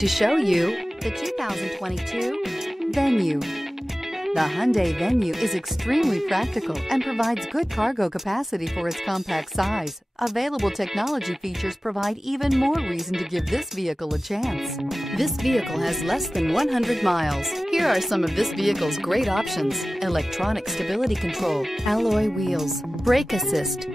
To show you the 2022 Venue. The Hyundai Venue is extremely practical and provides good cargo capacity for its compact size. Available technology features provide even more reason to give this vehicle a chance. This vehicle has less than 100 miles. Here are some of this vehicle's great options. Electronic stability control, alloy wheels, brake assist,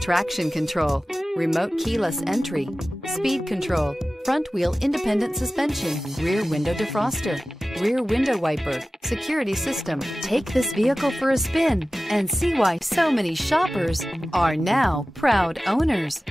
traction control, remote keyless entry, speed control, front wheel independent suspension, rear window defroster, rear window wiper, security system. Take this vehicle for a spin and see why so many shoppers are now proud owners.